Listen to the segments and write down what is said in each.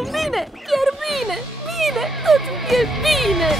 sunt bine, chiar bine, bine, totul e bine.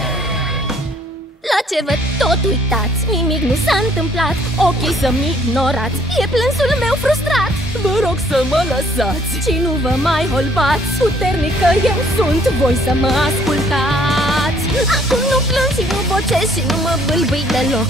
La ce vă tot uitați, nimic nu s-a întâmplat. Ochii să-mi ignorați, e plânsul meu frustrat. Vă rog să mă lăsați. Și nu vă mai holbați, puternică eu sunt. Voi să mă ascultați. Acum nu plâng și nu bocez și nu mă bâlbâi deloc.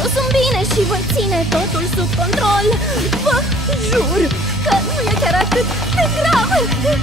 Eu sunt bine și voi ține totul sub control. Vă jur că nu e chiar atât de grav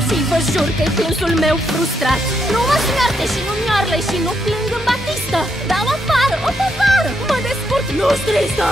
Și vă jur că e plânsul meu frustrat. Nu mă smiarte și nu miarle și nu plâng în batistă. Dau afară, o povară, mă descurc, nu stristă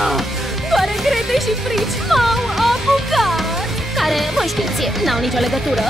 Doar regrete și frici m-au apucat. Care, voi știți, n-au nicio legătură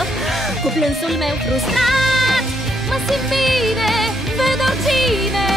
Cu plânsul meu frustrat. Mă simt bine, ved oricine.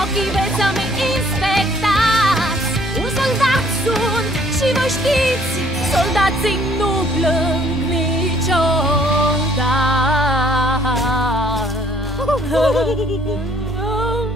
Ochii veți să-mi inspectați. Un soldat sunt și vă știți Soldații nu plâng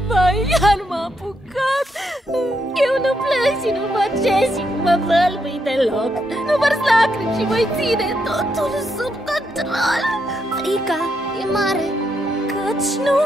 Vai, iar m-a apucat. Eu nu plâng și nu mă și nu mă vălbui deloc. Nu vărs lacrimi și voi ține totul sub control. Frica e mare, căci nu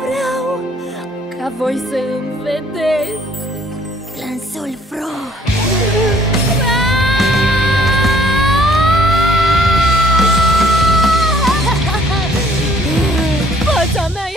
vreau ca voi să-mi vedeți. Plânsul fru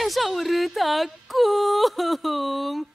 așa urât acum!